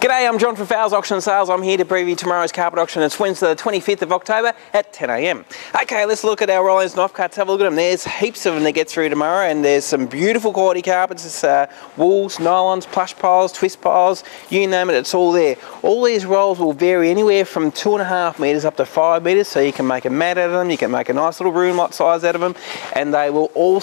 G'day, I'm John from Fowles Auction and Sales. I'm here to preview tomorrow's carpet auction. It's Wednesday, the 25th of October at 10am. Okay, let's look at our roll ends and offcuts. Have a look at them. There's heaps of them to get through tomorrow, and there's some beautiful quality carpets. It's uh, wools, nylons, plush piles, twist piles, you name it, it's all there. All these rolls will vary anywhere from two and a half metres up to five metres, so you can make a mat out of them, you can make a nice little room lot size out of them, and they will all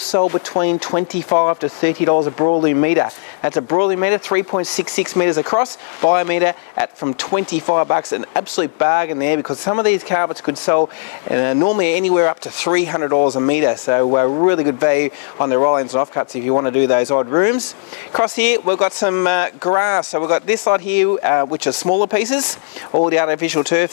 sell between 25 to $30 a broadloom metre. That's a broadloom metre, 3.66 metres across a metre at from 25 bucks. An absolute bargain there because some of these carpets could sell uh, normally anywhere up to $300 a metre. So uh, really good value on the roll-ins and offcuts if you want to do those odd rooms. Across here we've got some uh, grass. So we've got this lot here uh, which are smaller pieces, all the artificial turf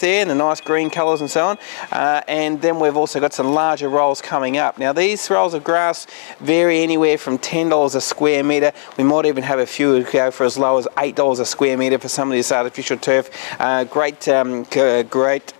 there and the nice green colours and so on. Uh, and then we've also got some larger rolls coming up. Now these rolls of grass vary anywhere from $10 a square metre. We might even have a few go for as low as $8 a square metre for some of this artificial turf. Uh, great, um, great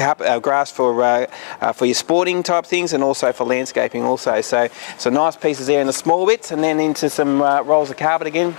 uh, grass for uh, uh, for your sporting type things and also for landscaping also. So, so nice pieces there in the small bits and then into some uh, rolls of carpet again.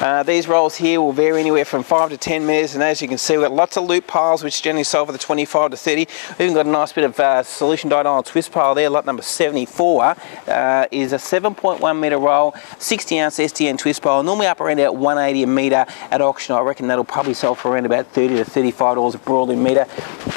Uh, these rolls here will vary anywhere from 5 to 10 metres and as you can see we've got lots of loop piles which generally sell for the 25 to 30. We've even got a nice bit of uh, solution dyed nylon twist pile there, lot number 74 uh, is a 7.1 metre roll, 60 ounce SDN twist pile, normally up around about 180 a metre at auction. I reckon that'll probably sell for around about 30 to 35 dollars a broadloom metre.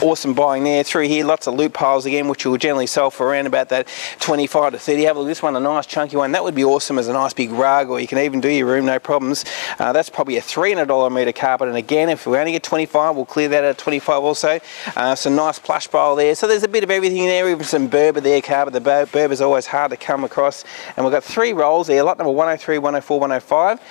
Awesome buying there. Through here lots of loop piles again which will generally sell for around about that 25 to 30. Have a look at this one, a nice chunky one. That would be awesome as a nice big rug or you can even do your room no problems. Uh, that's probably a $300 a metre carpet. And again, if we only get 25, we'll clear that at 25 also. Uh, some nice plush pile there. So there's a bit of everything in there, even some Berber there carpet. The Berber is always hard to come across. And we've got three rolls there, lot number 103, 104, 105.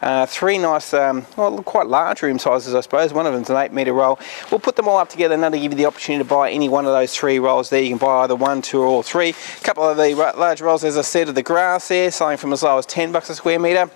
Uh, three nice, um, well, quite large room sizes, I suppose. One of them's an eight metre roll. We'll put them all up together and that'll give you the opportunity to buy any one of those three rolls there. You can buy either one, two, or three. A couple of the large rolls, as I said, of the grass there, selling from as low as 10 bucks a square metre.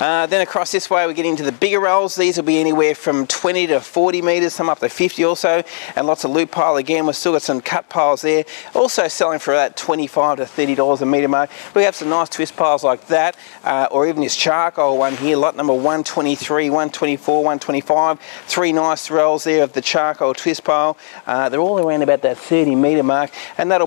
Uh, then across this way we get into the bigger rolls. These will be anywhere from 20 to 40 metres, some up to 50 also, and lots of loop pile again. We've still got some cut piles there. Also selling for that 25 to 30 dollars a metre mark. We have some nice twist piles like that, uh, or even this charcoal one here, lot number 123, 124, 125. Three nice rolls there of the charcoal twist pile. Uh, they're all around about that 30 metre mark, and that'll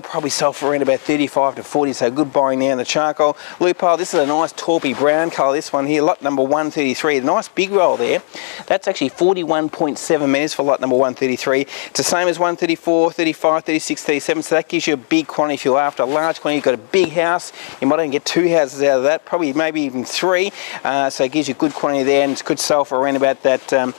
probably sell for around about 35 to 40. So good buying there in the charcoal loop pile. This is a nice taupey brown colour. This one one here, lot number 133. A nice big roll there. That's actually 41.7 metres for lot number 133. It's the same as 134, 35, 36, 37. So that gives you a big quantity if you're after a large quantity. You've got a big house. You might even get two houses out of that, probably maybe even three. Uh, so it gives you a good quantity there and it could sell for around about that, um,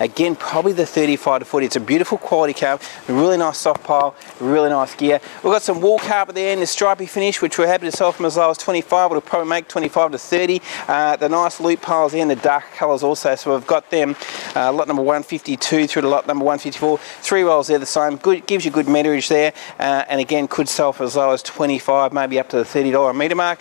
again, probably the 35 to 40. It's a beautiful quality carpet, really nice soft pile, really nice gear. We've got some wool carpet there in the stripy finish, which we're happy to sell from as low as 25. We'll probably make 25 to 30. Uh, the nice loop piles in the dark colours also. So we've got them, uh, lot number 152 through to lot number 154. Three rolls there the same. Good, gives you good meterage there. Uh, and again, could sell for as low as 25, maybe up to the $30 a metre mark.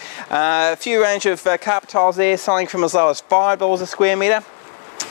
Uh, a few range of uh, carpet tiles there, selling from as low as $5 a square metre.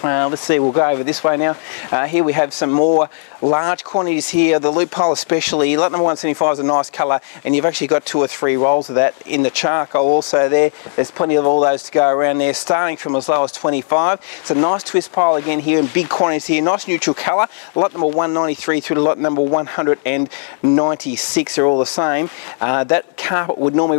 Uh, let's see, we'll go over this way now. Uh, here we have some more large quantities here, the loop pile especially. Lot number 175 is a nice colour and you've actually got two or three rolls of that in the charcoal also there. There's plenty of all those to go around there, starting from as low as 25. It's a nice twist pile again here in big quantities here, nice neutral colour. Lot number 193 through to lot number 196 are all the same. Uh, that carpet would normally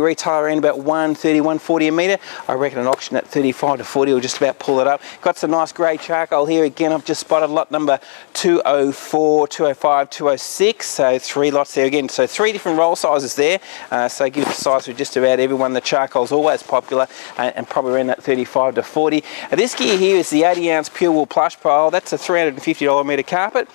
retail around about 130, 140 a metre. I reckon an auction at 35 to 40 will just about pull it up. Got some nice grey charcoal here again. I've just spotted lot number 204, 205, 206. So three lots there again. So three different roll sizes there. Uh, so give the size for just about everyone. The charcoal's always popular uh, and probably around that 35 to 40. Uh, this gear here is the 80 ounce pure wool plush pile. That's a $350 metre carpet.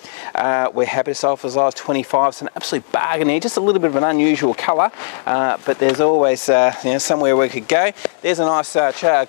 Uh, we're happy to sell for as 25. It's an absolute bargain here. Just a little bit of an unusual colour, uh, but there's always uh, you know, somewhere we could go. There's a nice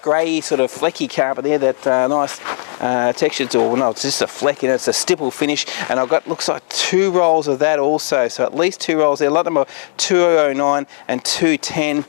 grey sort of flecky carpet there. That nice uh, textured or no it's just a fleck and it's a stipple finish. And I've got looks like two rolls of that also. So at least two rolls there. Lot number 209 and 210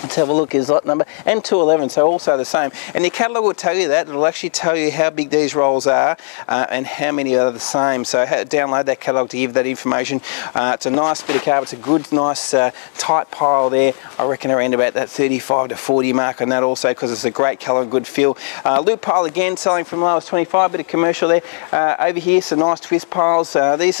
let's have a look is lot number and 211 so also the same. And the catalogue will tell you that. It'll actually tell you how big these rolls are uh, and how many are the same. So download that catalogue to give that information. Uh, it's a nice bit of carpet it's a good nice uh, tight pile there. I reckon around about that 35 to 40 mark on that also because it's a great colour and good feel. Uh, loop pile again selling from low as 25, bit of commercial there. Uh, over here, some nice twist piles. Uh, these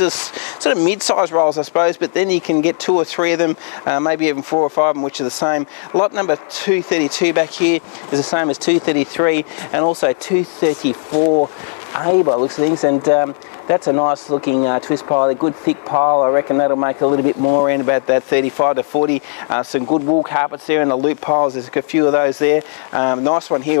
are sort of mid-sized rolls, I suppose, but then you can get two or three of them, uh, maybe even four or five of them, which are the same. Lot number 232 back here is the same as 233 and also 234 A by looks things. And um, that's a nice looking uh, twist pile, a good thick pile. I reckon that'll make a little bit more around about that 35 to 40. Uh, some good wool carpets there and the loop piles. There's a few of those there. Um, nice one here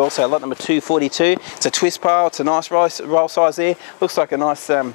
also, a lot number 242. It's a twist pile. It's a nice roll, roll size there. Looks like a nice um,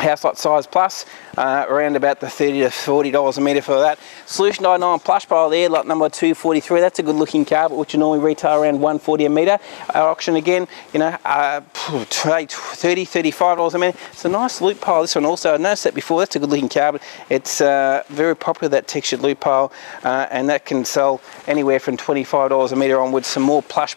house lot size plus, uh, around about the 30 to 40 dollars a metre for that. Solution 99 plush pile there, lot number 243. That's a good looking carpet, which you normally retail around 140 a metre. Our auction again, you know, uh, 30, 35 dollars a metre. It's a nice loop pile. This one also, I noticed that before. That's a good looking carpet. It's uh, very popular that textured loop pile, uh, and that can sell anywhere from 25 dollars a metre onwards. Some more plush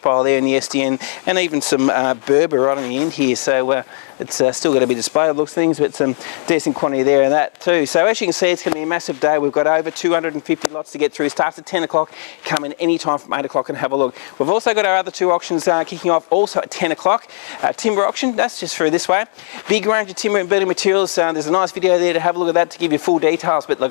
pile there in the SDN, and even some uh, Berber right on the end here. So uh, it's uh, still going to be displayed looks things, but some decent quantity there in that too. So as you can see, it's going to be a massive day. We've got over 250 lots to get through. Starts at 10 o'clock. Come in any time from 8 o'clock and have a look. We've also got our other two auctions uh, kicking off also at 10 o'clock. Uh, timber auction, that's just through this way. Big range of timber and building materials. Uh, there's a nice video there to have a look at that to give you full details. But they've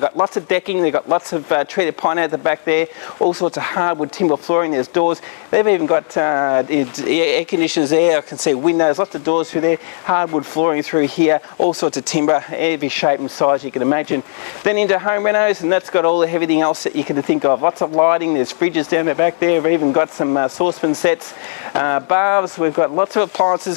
got lots of decking. They've got lots of uh, treated pine out at the back there. All sorts of hardwood timber flooring. There's doors. They've even got uh, air conditioners there. I can see windows, lots of doors through there. Hardwood flooring through here, all sorts of timber, every shape and size you can imagine. Then into home renos, and that's got all the everything else that you can think of. Lots of lighting, there's fridges down the back there, we've even got some uh, saucepan sets, uh, baths, we've got lots of appliances,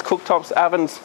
cooktops, ovens,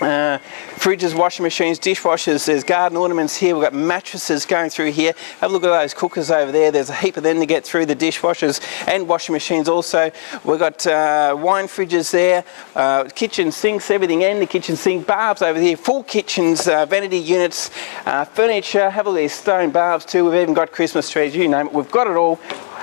uh, fridges, washing machines, dishwashers, there's garden ornaments here, we've got mattresses going through here. Have a look at those cookers over there, there's a heap of them to get through the dishwashers and washing machines also. We've got uh, wine fridges there, uh, kitchen sinks, everything and the kitchen sink, barbs over here, full kitchens, uh, vanity units, uh, furniture, have a look at these stone barbs too, we've even got Christmas trees, you name it, we've got it all.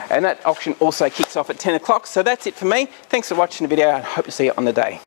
And that auction also kicks off at 10 o'clock. So that's it for me. Thanks for watching the video and hope to see you on the day.